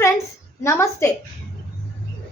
friends, Namaste.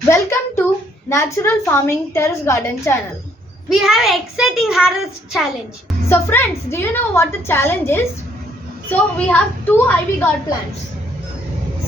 Welcome to Natural Farming Terrace Garden channel. We have exciting harvest challenge. So friends, do you know what the challenge is? So we have two ivy gourd plants.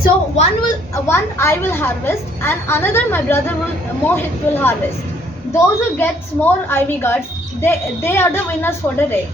So one will uh, one I will harvest and another my brother will Mohit will harvest. Those who gets more ivy gourds, they they are the winners for the day.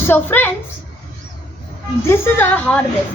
So friends, this is our harvest.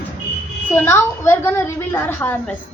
So now we're gonna reveal our harvest.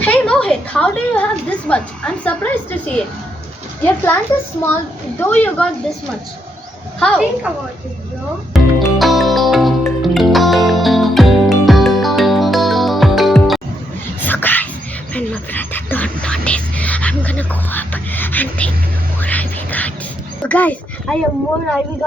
Hey Mohit, how do you have this much? I'm surprised to see it. Your plant is small, though you got this much. How? Think about it, bro. Up and take more ivy. Guys, I have more ivy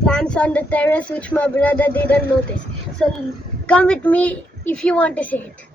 plants on the terrace which my brother didn't notice. So come with me if you want to see it.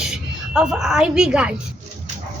Much of ivy guys.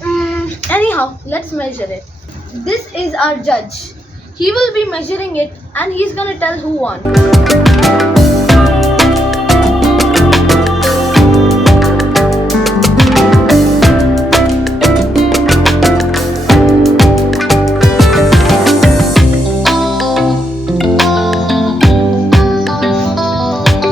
Mm, anyhow, let's measure it. This is our judge. He will be measuring it and he's gonna tell who won.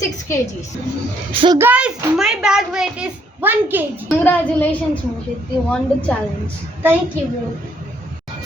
0.6 kgs. So guys, my bag weight is 1 kg. Congratulations, Mohit. You won the challenge. Thank you, bro.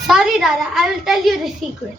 Sorry, Dada, I will tell you the secret.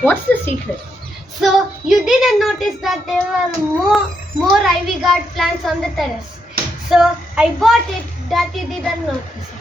What's the secret? So you didn't notice that there were more more ivy gourd plants on the terrace. So I bought it that you didn't notice.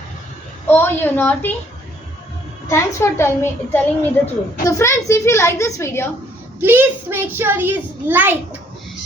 Oh, you naughty. Thanks for tell me, telling me the truth. So friends, if you like this video, Please make sure you like,